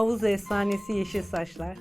Havuz efsanesi yeşil saçlar.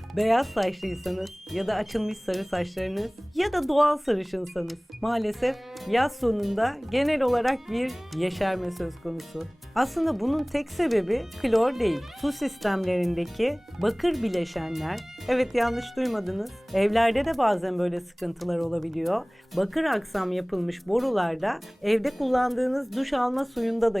Beyaz saçlıysanız ya da açılmış sarı saçlarınız ya da doğal sarışınsanız maalesef yaz sonunda genel olarak bir yeşerme söz konusu. Aslında bunun tek sebebi klor değil. Su sistemlerindeki bakır bileşenler, evet yanlış duymadınız, evlerde de bazen böyle sıkıntılar olabiliyor. Bakır aksam yapılmış borularda evde kullandığınız duş alma suyunda da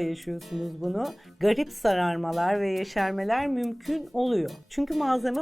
yaşıyorsunuz bunu. Garip sararmalar ve yeşermeler mümkün oluyor. Çünkü malzeme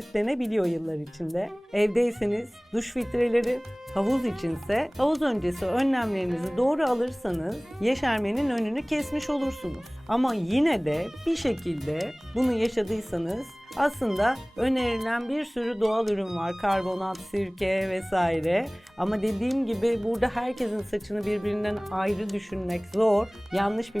oksitlenebiliyor yıllar içinde. Evdeyseniz duş filtreleri, havuz içinse havuz öncesi önlemlerinizi doğru alırsanız yeşermenin önünü kesmiş olursunuz. Ama yine de bir şekilde bunu yaşadıysanız aslında önerilen bir sürü doğal ürün var. Karbonat, sirke vesaire. Ama dediğim gibi burada herkesin saçını birbirinden ayrı düşünmek zor. Yanlış bir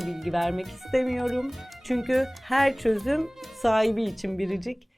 bilgi vermek istemiyorum. Çünkü her çözüm sahibi için biricik.